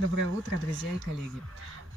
Доброе утро, друзья и коллеги.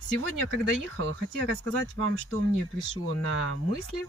Сегодня, когда ехала, хотела рассказать вам, что мне пришло на мысли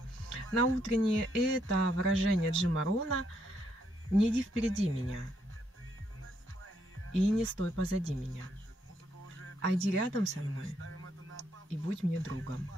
на утренние. Это выражение Джима Рона «Не иди впереди меня и не стой позади меня, а иди рядом со мной и будь мне другом».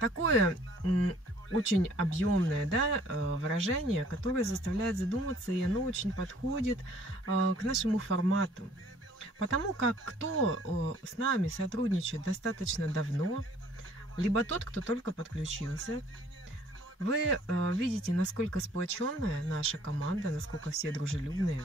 Такое очень объемное да, э, выражение, которое заставляет задуматься, и оно очень подходит э, к нашему формату. Потому как кто с нами сотрудничает достаточно давно, либо тот, кто только подключился, вы э, видите, насколько сплоченная наша команда, насколько все дружелюбные.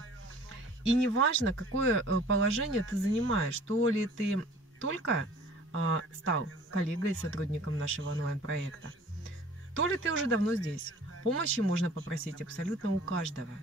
И неважно, какое положение ты занимаешь, то ли ты только а, стал коллегой, сотрудником нашего онлайн-проекта, то ли ты уже давно здесь. Помощи можно попросить абсолютно у каждого.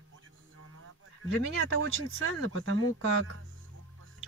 Для меня это очень ценно, потому как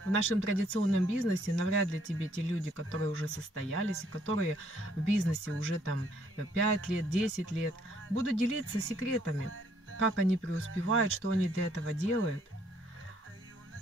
в нашем традиционном бизнесе навряд ли тебе те люди, которые уже состоялись, и которые в бизнесе уже там 5 лет, 10 лет, будут делиться секретами, как они преуспевают, что они для этого делают.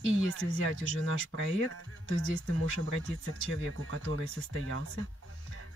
И если взять уже наш проект, то здесь ты можешь обратиться к человеку, который состоялся,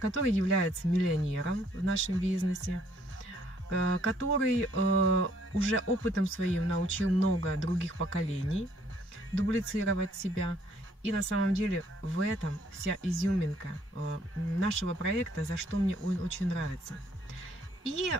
который является миллионером в нашем бизнесе, э, который э, уже опытом своим научил много других поколений дублицировать себя. И на самом деле в этом вся изюминка э, нашего проекта, за что мне он очень нравится. И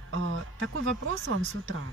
такой вопрос вам с утра.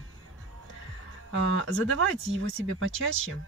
Задавайте его себе почаще.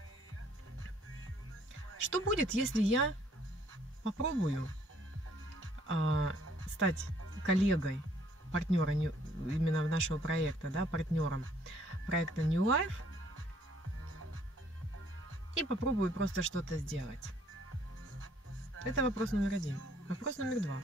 Что будет, если я попробую стать коллегой, партнера именно нашего проекта, да, партнером проекта New Life, и попробую просто что-то сделать. Это вопрос номер один. Вопрос номер два.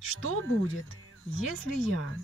Что будет, если я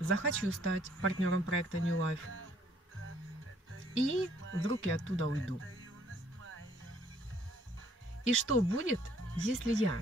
захочу стать партнером проекта New Life, и вдруг я оттуда уйду? И что будет, если я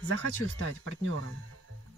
захочу стать партнером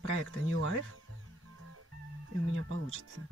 проекта New Life, и у меня получится.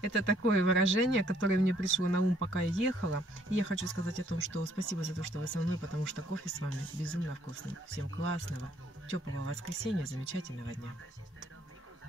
Это такое выражение, которое мне пришло на ум, пока я ехала. И я хочу сказать о том, что спасибо за то, что вы со мной, потому что кофе с вами безумно вкусный. Всем классного, теплого воскресенья, замечательного дня.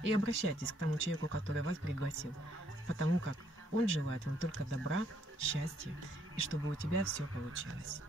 И обращайтесь к тому человеку, который вас пригласил, потому как он желает вам только добра, счастья и чтобы у тебя все получилось.